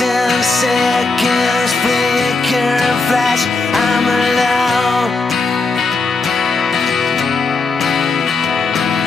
seconds flicker and flash. I'm alone.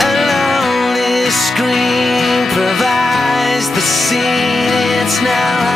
A lonely screen provides the scene. It's now.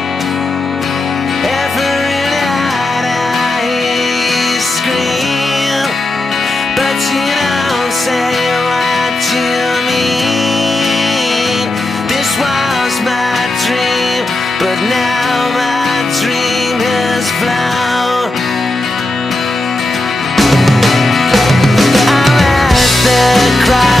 cry.